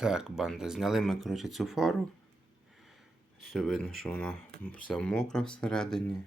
Так, банда, зняли ми, коротше, цю фару. Все видно, що вона вся мокра всередині.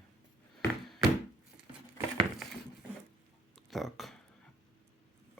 Так.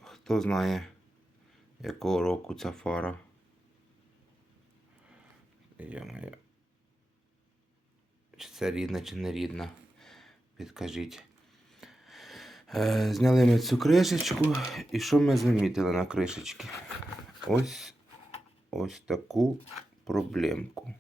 Хто знає, якого року ця фара? Йо-моє. Чи це рідна, чи не рідна? Підкажіть. Е, зняли ми цю кришечку. І що ми замітили на кришечці? Ось ось таку проблемку.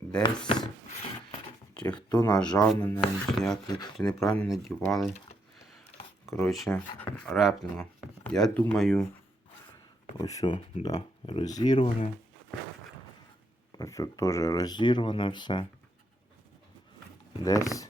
Десь чи хто нажав на неї, чи як, чи неправильно надівали. Коротше, репнуло. Я думаю, ось, да, розірване. Ось тут теж розірване все. Десь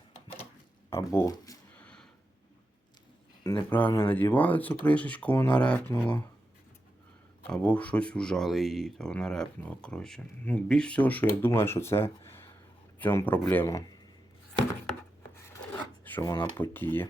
або неправильно надівали цю кришечку, вона репнула. Або щось ужали її, то вона репнула, коротше. Ну, більш всього, що я думаю, що це в цьому проблема. Що вона потіє.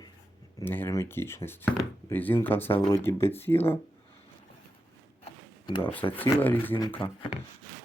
Негерметичність. Резинка вся вроді би ціла. Да, вся ціла резинка.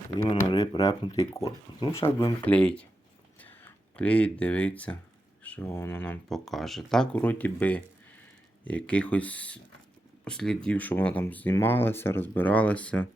Іменно реп, репнутий корпус. Ну, зараз будемо клеїти. Клеїть, дивитися, що воно нам покаже. Так, вроді би, якихось слідів, що вона там знімалася, розбиралася.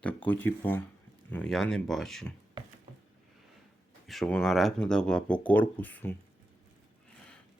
Таку, типу, ну, я не бачу. І що вона репнута була по корпусу.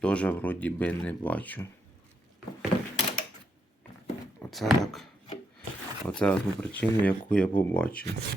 Теж вроді би не бачу. Оце так. Оце одну причину, яку я побачив.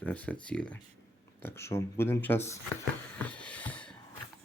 Це все ціле. Так що будемо зараз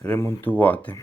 ремонтувати.